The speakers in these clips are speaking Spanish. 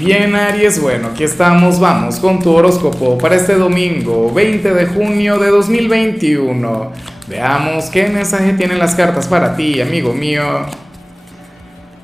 Bien Aries, bueno, aquí estamos, vamos con tu horóscopo para este domingo 20 de junio de 2021. Veamos qué mensaje tienen las cartas para ti, amigo mío.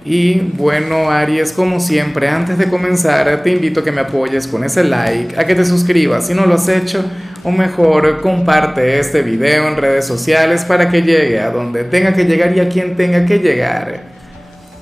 Y bueno Aries, como siempre, antes de comenzar te invito a que me apoyes con ese like, a que te suscribas si no lo has hecho, o mejor comparte este video en redes sociales para que llegue a donde tenga que llegar y a quien tenga que llegar.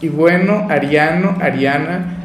Y bueno, Ariano, Ariana,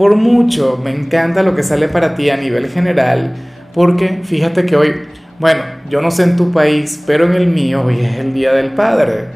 por mucho me encanta lo que sale para ti a nivel general, porque fíjate que hoy, bueno, yo no sé en tu país, pero en el mío hoy es el Día del Padre,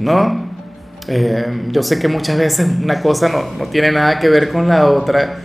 ¿no? Eh, yo sé que muchas veces una cosa no, tiene nada que ver con la otra,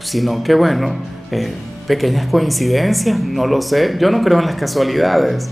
sino que, bueno, eh, pequeñas coincidencias, no lo sé, yo no creo en las casualidades.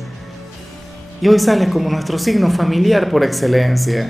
Y hoy sale como nuestro signo familiar por excelencia.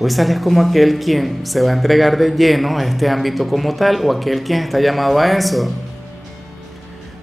Hoy sales como aquel quien se va a entregar de lleno a este ámbito como tal o aquel quien está llamado a eso.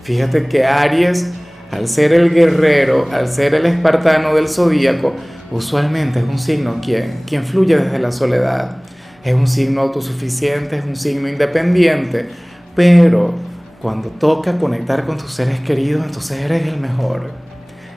Fíjate que Aries, al ser el guerrero, al ser el espartano del zodíaco, usualmente es un signo quien, quien fluye desde la soledad. Es un signo autosuficiente, es un signo independiente, pero cuando toca conectar con tus seres queridos, entonces eres el mejor,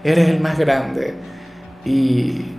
eres el más grande. Y,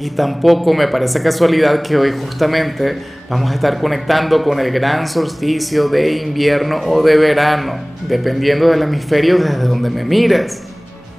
y tampoco me parece casualidad que hoy justamente vamos a estar conectando con el gran solsticio de invierno o de verano, dependiendo del hemisferio desde donde me mires.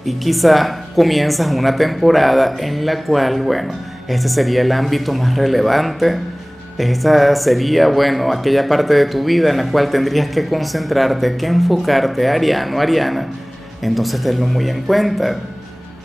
Y quizá comienzas una temporada en la cual, bueno, este sería el ámbito más relevante. Esta sería, bueno, aquella parte de tu vida en la cual tendrías que concentrarte, que enfocarte, Ariano, Ariana. Entonces tenlo muy en cuenta,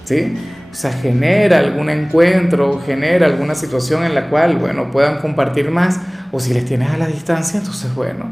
¿sí? O sea, genera algún encuentro, genera alguna situación en la cual, bueno, puedan compartir más, o si les tienes a la distancia, entonces, bueno,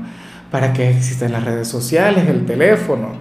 ¿para qué existen las redes sociales, el teléfono?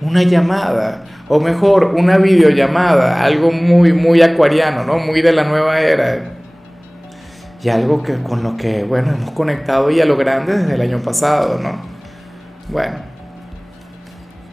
Una llamada, o mejor, una videollamada, algo muy, muy acuariano, ¿no? Muy de la nueva era. Y algo que, con lo que, bueno, hemos conectado y a lo grande desde el año pasado, ¿no? Bueno.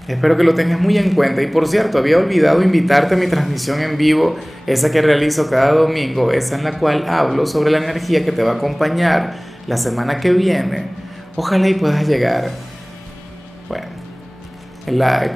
Espero que lo tengas muy en cuenta. Y por cierto, había olvidado invitarte a mi transmisión en vivo, esa que realizo cada domingo, esa en la cual hablo sobre la energía que te va a acompañar la semana que viene. Ojalá y puedas llegar. Bueno,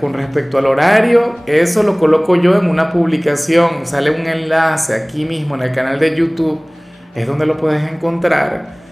con respecto al horario, eso lo coloco yo en una publicación. Sale un enlace aquí mismo en el canal de YouTube. Es donde lo puedes encontrar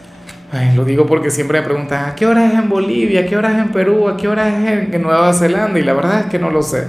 lo digo porque siempre me preguntan, ¿a qué hora es en Bolivia? ¿A qué hora es en Perú? ¿A qué hora es en Nueva Zelanda? Y la verdad es que no lo sé.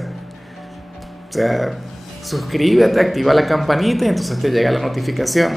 O sea, suscríbete, activa la campanita y entonces te llega la notificación.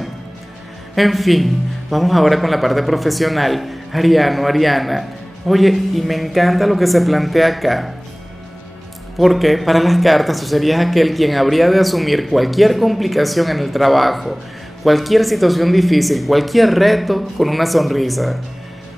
En fin, vamos ahora con la parte profesional. Ariano, Ariana. Oye, y me encanta lo que se plantea acá. Porque para las cartas tú serías aquel quien habría de asumir cualquier complicación en el trabajo, cualquier situación difícil, cualquier reto con una sonrisa.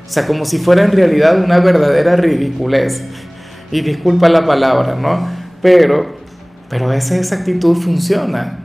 O sea, como si fuera en realidad una verdadera ridiculez. Y disculpa la palabra, ¿no? Pero, pero esa, esa actitud funciona.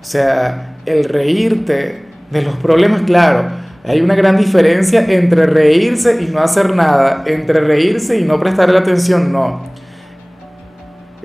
O sea, el reírte de los problemas, claro, hay una gran diferencia entre reírse y no hacer nada, entre reírse y no prestarle atención, no.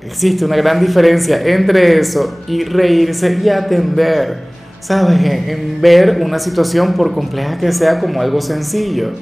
Existe una gran diferencia entre eso y reírse y atender. ¿Sabes? En, ver una situación por compleja que sea como algo sencillo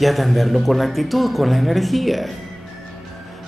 y atenderlo con la actitud, con la energía,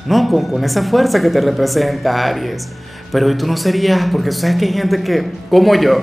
¿no? Con, con esa fuerza que te representa Aries. Pero hoy tú no serías, porque sabes que hay gente que, como yo,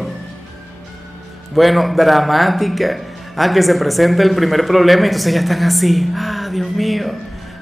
bueno, dramática, ah, que se presenta el primer problema y entonces ya están así, ah, Dios mío.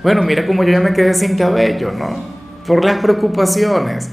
Bueno, mira como yo ya me quedé sin cabello, ¿no? Por las preocupaciones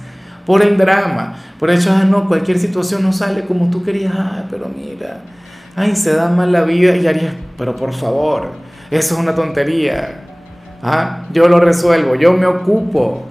por el drama, por el hecho, ah, no, cualquier situación no sale como tú querías, ah, pero mira, ay, se da mal la vida y harías, pero por favor, eso es una tontería, ah, yo lo resuelvo, yo me ocupo.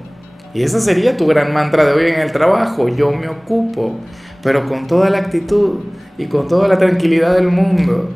Y ese sería tu gran mantra de hoy en el trabajo, yo me ocupo, pero con toda la actitud y con toda la tranquilidad del mundo.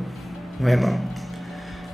Bueno,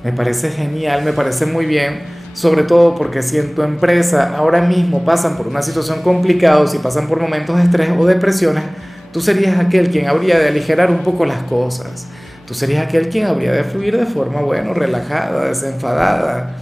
me parece genial, me parece muy bien sobre todo porque si en tu empresa ahora mismo pasan por una situación complicada, si pasan por momentos de estrés o depresiones, tú serías aquel quien habría de aligerar un poco las cosas. Tú serías aquel quien habría de fluir de forma, bueno, relajada, desenfadada.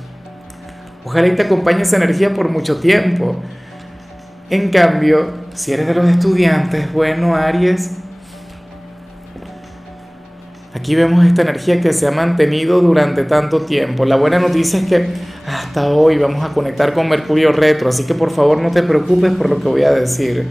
Ojalá y te acompañe esa energía por mucho tiempo. En cambio, si eres de los estudiantes, bueno, Aries, Aquí vemos esta energía que se ha mantenido durante tanto tiempo. La buena noticia es que hasta hoy vamos a conectar con Mercurio retro, así que por favor no te preocupes por lo que voy a decir.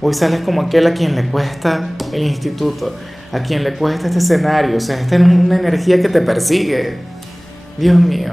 Hoy sales como aquel a quien le cuesta el instituto, a quien le cuesta este escenario, o sea, esta es una energía que te persigue. Dios mío.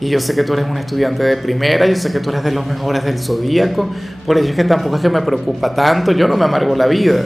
Y yo sé que tú eres un estudiante de primera, yo sé que tú eres de los mejores del zodíaco, por ello es que tampoco es que me preocupa tanto, yo no me amargo la vida.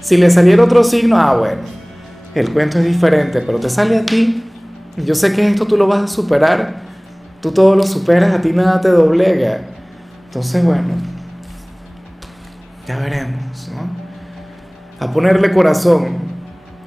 Si le saliera otro signo, ah, bueno el cuento es diferente, pero te sale a ti. Yo sé que esto tú lo vas a superar, tú todo lo superas, a ti nada te doblega. Entonces, bueno, ya veremos, ¿no? A ponerle corazón.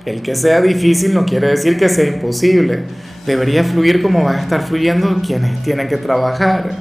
El que sea difícil no quiere decir que sea imposible. Debería fluir como van a estar fluyendo quienes tienen que trabajar.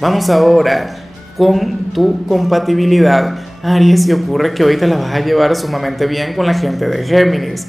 Vamos ahora con tu compatibilidad Aries y ocurre que hoy te la vas a llevar sumamente bien con la gente de Géminis,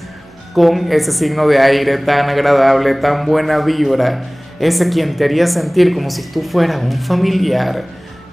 con ese signo de aire tan agradable, tan buena vibra, ese quien te haría sentir como si tú fueras un familiar.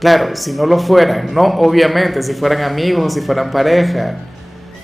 Claro, si no lo fueran, no, obviamente, si fueran amigos o si fueran pareja,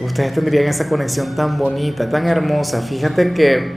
ustedes tendrían esa conexión tan bonita, tan hermosa. Fíjate que,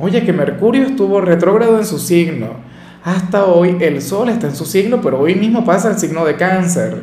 oye, que Mercurio estuvo retrógrado en su signo. Hasta hoy el Sol está en su signo, pero hoy mismo pasa el signo de cáncer.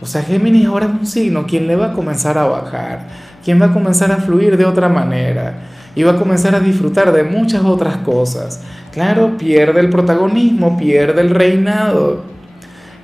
O sea, Géminis ahora es un signo quien le va a comenzar a bajar, quien va a comenzar a fluir de otra manera y va a comenzar a disfrutar de muchas otras cosas. Claro, pierde el protagonismo, pierde el reinado.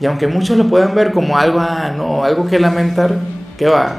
Y aunque muchos lo puedan ver como algo, ah, no, algo que lamentar, ¿qué va?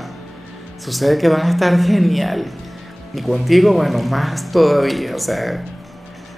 Sucede que van a estar genial. Y contigo, bueno, más todavía. O sea,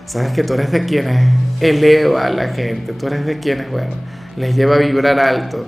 sabes que tú eres de quienes eleva a la gente, tú eres de quienes, bueno, les lleva a vibrar alto.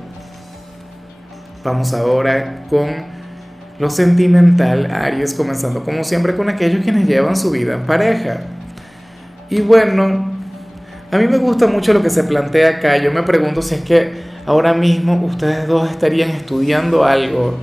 Vamos ahora con lo sentimental, Aries, comenzando como siempre con aquellos quienes llevan su vida en pareja. Y bueno, a mí me gusta mucho lo que se plantea acá. Yo me pregunto si es que ahora mismo ustedes dos estarían estudiando algo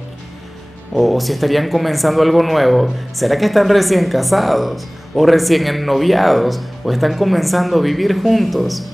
o, si estarían comenzando algo nuevo. ¿Será que están recién casados o recién ennoviados o están comenzando a vivir juntos?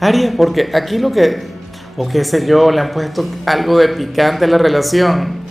Aries, porque aquí lo que o qué sé yo, le han puesto algo de picante a la relación.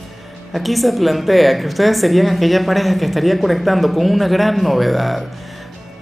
Aquí se plantea que ustedes serían aquella pareja que estaría conectando con una gran novedad.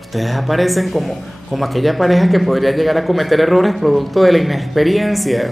Ustedes aparecen como, como aquella pareja que podría llegar a cometer errores producto de la inexperiencia,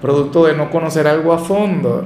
producto de no conocer algo a fondo.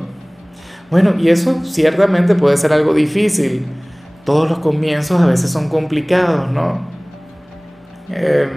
Bueno, y eso ciertamente puede ser algo difícil. Todos los comienzos a veces son complicados, ¿no? Eh,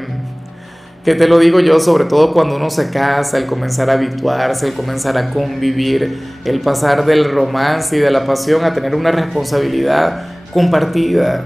que te lo digo yo, sobre todo cuando uno se casa, el comenzar a habituarse, el comenzar a convivir, el pasar del romance y de la pasión a tener una responsabilidad compartida.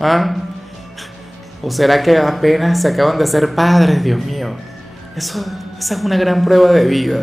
¿Ah? ¿O será que apenas se acaban de ser padres, Dios mío? Eso, esa es una gran prueba de vida.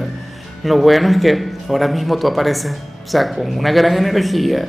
Lo bueno es que ahora mismo tú apareces, o sea, con una gran energía.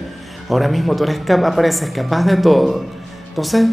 Ahora mismo tú eres apareces capaz de todo. Entonces,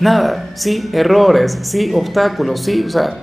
Nada, sí, errores, sí, obstáculos, sí, o sea,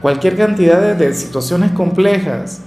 cualquier cantidad de, situaciones complejas,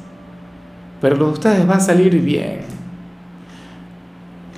pero lo de ustedes va a salir bien.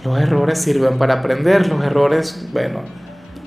Los errores sirven para aprender, los errores, bueno,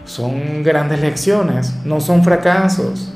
son grandes lecciones, no son fracasos,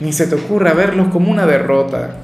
ni se te ocurra verlos como una derrota.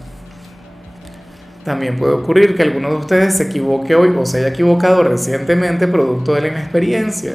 También puede ocurrir que alguno de ustedes se equivoque hoy o se haya equivocado recientemente producto de la inexperiencia.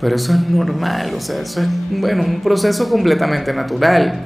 Pero eso es normal, o sea, eso es, bueno, un proceso completamente natural.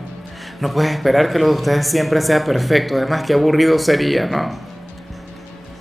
No puedes esperar que lo de ustedes siempre sea perfecto, además qué aburrido sería, ¿no?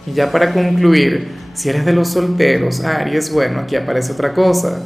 Y ya para concluir, si eres de los solteros, Aries, bueno, aquí aparece otra cosa.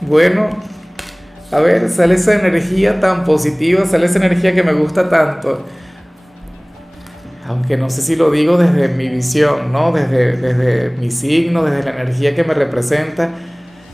Bueno, a ver, sale esa energía tan positiva, sale esa energía que me gusta tanto aunque no sé si lo digo desde mi visión, ¿no? Desde, desde mi signo, desde la energía que me representa,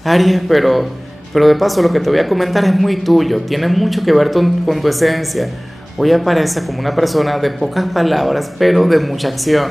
Aries, pero, pero de paso lo que te voy a comentar es muy tuyo, tiene mucho que ver con, con tu esencia. Hoy aparece como una persona de pocas palabras, pero de mucha acción.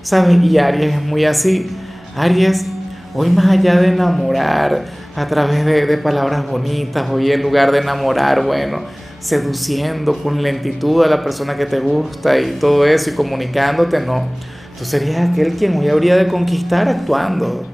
¿Sabes? Y Aries es muy así. Aries, hoy más allá de enamorar a través de, de palabras bonitas, hoy en lugar de enamorar, bueno, seduciendo con lentitud a la persona que te gusta y todo eso y comunicándote, no. Tú serías aquel quien hoy habría de conquistar actuando,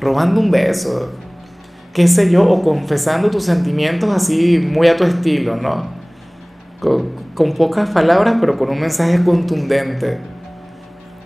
robando un beso, qué sé yo, o confesando tus sentimientos así muy a tu estilo, ¿no? Con, pocas palabras, pero con un mensaje contundente.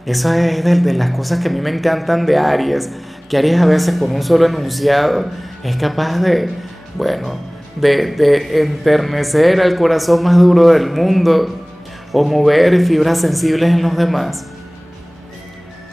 Eso es de, las cosas que a mí me encantan de Aries, que Aries a veces con un solo enunciado es capaz de, bueno, de, de enternecer al corazón más duro del mundo o mover fibras sensibles en los demás.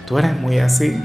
Tú eres muy así.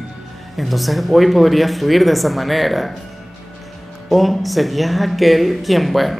Entonces hoy podrías fluir de esa manera. O serías aquel quien, bueno,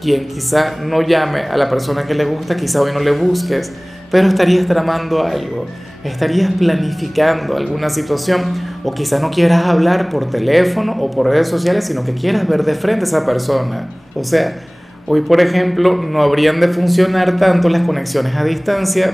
quien quizá no llame a la persona que le gusta, quizá hoy no le busques, pero estarías tramando algo, estarías planificando alguna situación, o quizá no quieras hablar por teléfono o por redes sociales, sino que quieras ver de frente a esa persona. O sea, hoy por ejemplo no habrían de funcionar tanto las conexiones a distancia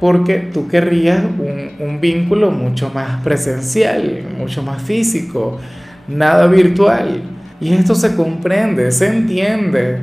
porque tú querrías un, un vínculo mucho más presencial, mucho más físico, nada virtual. Y esto se comprende, se entiende.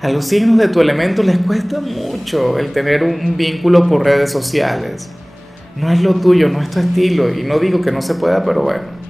A los signos de tu elemento les cuesta mucho el tener un vínculo por redes sociales. No es lo tuyo, no es tu estilo. Y no digo que no se pueda, pero bueno.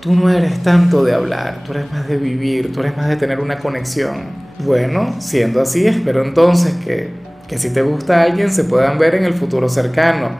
Tú no eres tanto de hablar, tú eres más de vivir, tú eres más de tener una conexión. Bueno, siendo así, espero entonces que, que si te gusta alguien se puedan ver en el futuro cercano.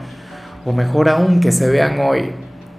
O mejor aún, que se vean hoy.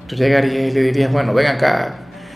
Tú llegarías y le dirías, bueno, ven acá,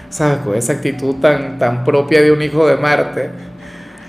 ¿sabes? Con esa actitud tan, tan propia de un hijo de Marte.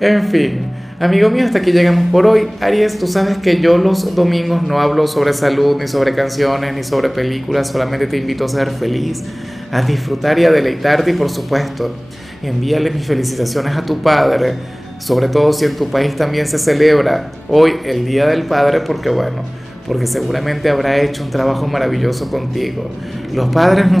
En fin, amigo mío, hasta aquí llegamos por hoy. Aries, tú sabes que yo los domingos no hablo sobre salud, ni sobre canciones, ni sobre películas, solamente te invito a ser feliz, a disfrutar y a deleitarte y por supuesto, envíale mis felicitaciones a tu padre, sobre todo si en tu país también se celebra hoy el Día del Padre, porque bueno, porque seguramente habrá hecho un trabajo maravilloso contigo. Los padres no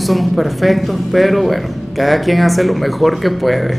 somos perfectos, pero bueno, cada quien hace lo mejor que puede.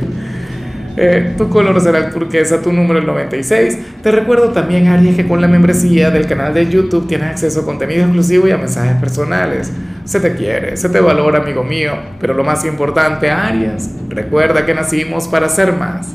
Eh, tu color será el turquesa, tu número el 96. Te recuerdo también, Aries, que con la membresía del canal de YouTube tienes acceso a contenido exclusivo y a mensajes personales. Se te quiere, se te valora, amigo mío. Pero lo más importante, Aries, recuerda que nacimos para ser más.